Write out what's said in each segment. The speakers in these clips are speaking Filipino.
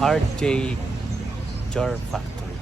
RJ Jar Factory.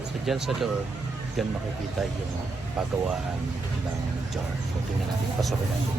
So dyan sa loob, dyan makikita yung pagawaan ng jar. So tingnan natin, pasokin natin.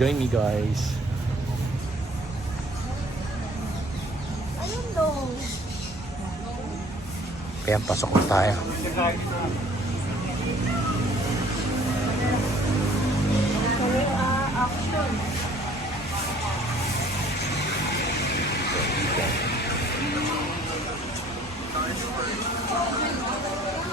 Join me guys. Ayun daw. Kaya pasok na tayo.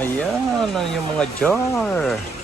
Ayan, ang yung mga jar.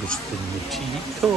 Gusto niyo chito.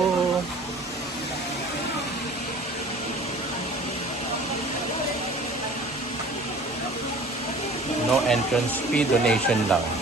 No entrance fee, donation lang.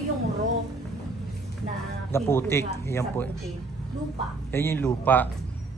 Yung rope na Naputik. pinutuka Yan sa po. putik. Lupa. Yan yung lupa.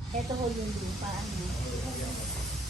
Ito ho yung lupa. Ano?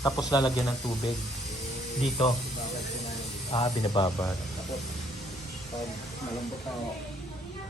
Tapos lalagyan ng tubig. Dito. Ah, binababad. Pag malambot na ako,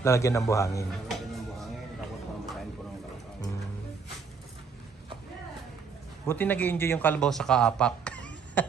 Lalagyan ng buhangin. lalagyan ng buhangin, tapos mamatayin ko ng kalabaw. Hmm. Buti nag enjoy yung kalabaw sa kaapak.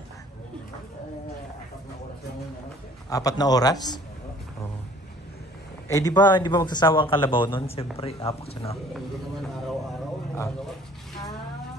Apat na oras? Eh di ba, di ba magsasawa ang kalabaw noon? Siyempre, apak siya na. Hindi naman araw-araw. Ah.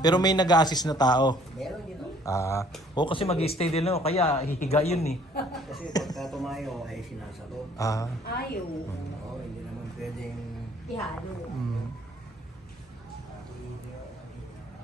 Pero may nag-a-assist na tao. Meron din. Ah, oo kasi mag-stay din no, kaya hihiga yun eh. Kasi pagka tumayo ay sinasalo. Ah. ayaw. Oo, hindi naman pwedeng Ihalo. Mm.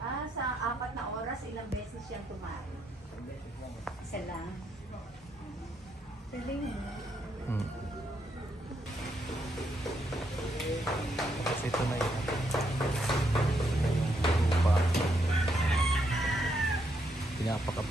Ah, sa apat na oras, ilang beses siyang tumari? Isa lang. Galing. Mm.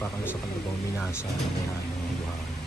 Pinapakapakan sa kalabaw minasa mga ng buhangin.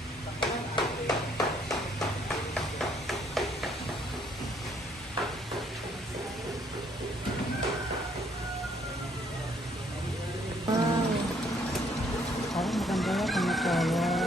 Ay, maganda yan kung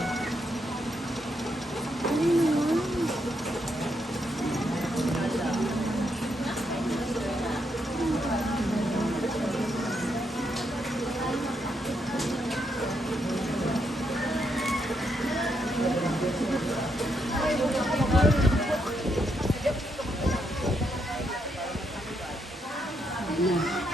natolo.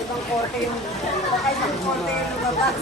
Ibang korte yung isang korte yung lumabas.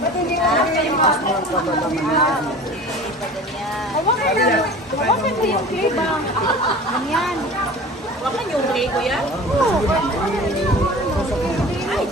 Ba't hindi ka yung Ah, okay. Paganyan. Hawakan mo. Hawakan mo yung clay ba? Ganyan. Hawakan yung clay ko yan? Oo. Ay,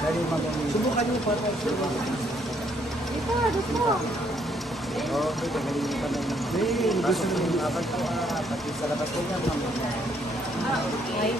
Diyos. Bangan. Subukan yung pa. Dito, dito. Oo, may kagaling pa naman. May gusto nyo yung apat ko, apat yung sa labas ko yan. mamaya. Ay,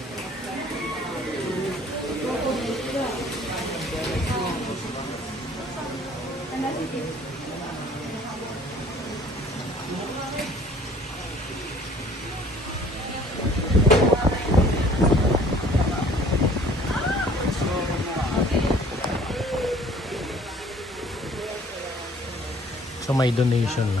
So may donation na.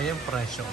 Ayan presyo.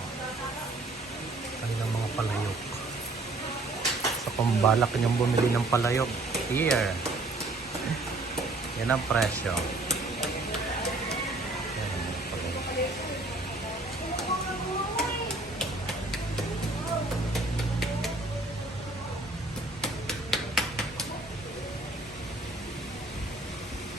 kanilang mga palayok. So kung balak niyong bumili ng palayok, here. Yan ang presyo. Yan ang mga palayok.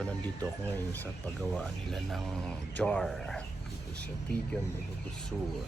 So nandito ako ngayon sa paggawaan nila ng jar dito sa Pigeon Bulubusur.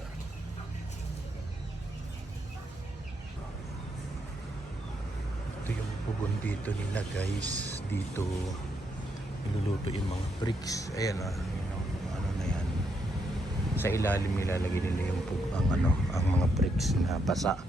Ito yung pugon dito nila guys. Dito niluluto yung mga bricks. Ayan ah, ano na yan. Sa ilalim nilalagay nila yung ang ano, ang mga bricks na basa.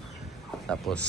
Tapos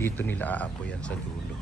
dito nila aapoy yan sa dulo.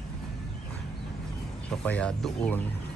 So kaya doon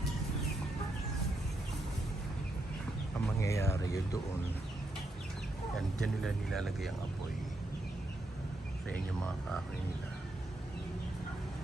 ang mangyayari yun doon. Yan dyan nila nilalagay ang apoy sa inyong mga kahoy nila.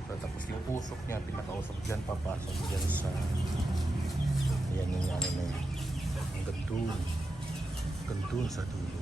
Tapos yung usok niya pinakausok dyan papasok dyan sa yan yung ano na yun. Hanggang doon hanggang sa dulo.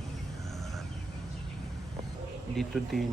Dito din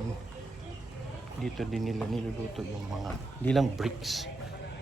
dito din nila niluluto yung mga hindi lang bricks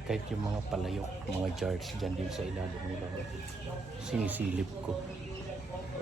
kahit yung mga palayok mga jars dyan din sa ilalim nila sinisilip ko.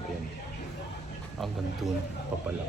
Ayan. Hanggang doon papalang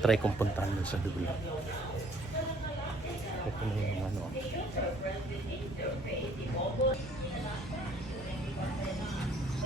try kong puntahan dun sa dulo. Ito na yung ano.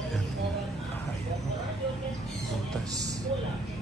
Ayan. butas. Ganda.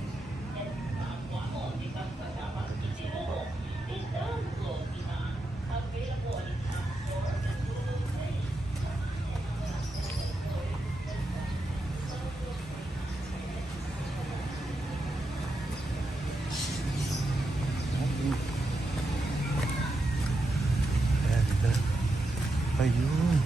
Ayun.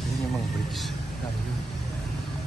Ayun yung mga bricks. Ayun.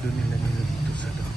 Doon nila nila dito sa loob.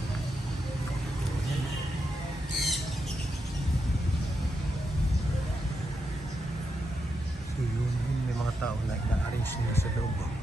So yun, may mga tao na ina-arrange nila sa loob. oh.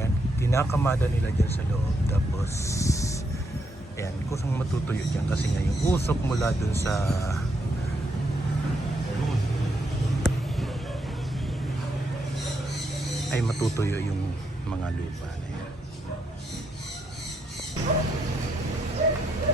Yan, tinakamada nila dyan sa loob. Tapos, yan, kusang matutuyo dyan kasi nga yung usok mula dun sa Ayun. Ay matutuyo yung mga lupa na yan.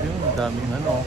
Yun, daming ano.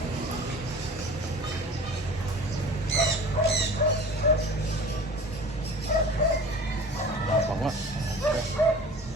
Mga.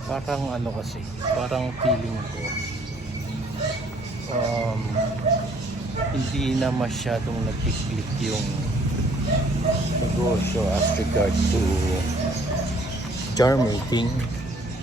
Parang ano kasi, parang feeling ko um, hindi na masyadong nagkiklik yung negosyo as regard to jar making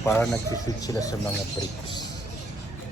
para nag-fit sila sa mga bricks.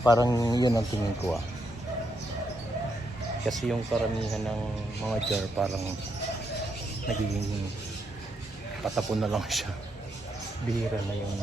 Parang yun ang tingin ko ah. Kasi yung karamihan ng mga jar parang nagiging patapon na lang siya. Bihira na yung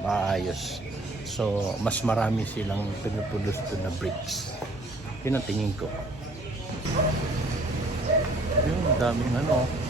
maayos. So mas marami silang pinupulos doon na bricks. Yun ang tingin ko. Yun daming ano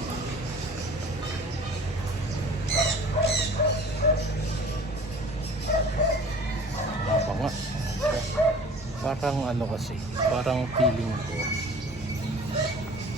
Parang ano kasi, parang feeling ko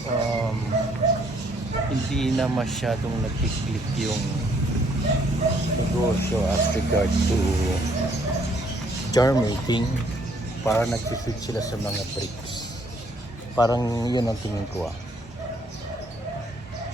um, hindi na masyadong nagkiklik yung negosyo as regard to jar making para nag-fit sila sa mga bricks. Parang yun ang tingin ko ah.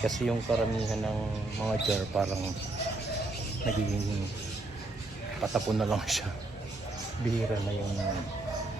Kasi yung karamihan ng mga jar parang nagiging patapon na lang siya. Bihira na yung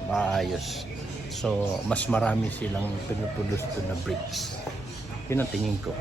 maayos. So, mas marami silang pinuproduce doon na bricks. Yun ang tingin ko.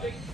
Bricks.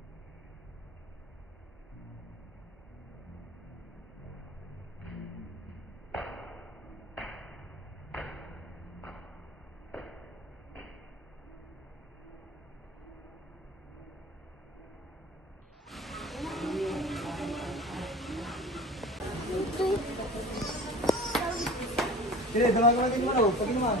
Sige, dumagawa din mo na. Pag naman.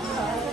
Ah,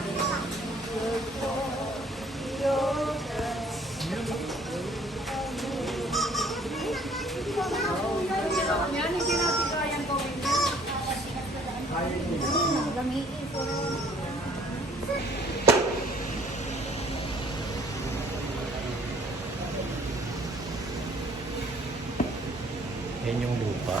Yan yung lupa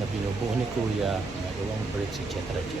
na binubuo ni Kuya, ginagawang bricks, etc. etc.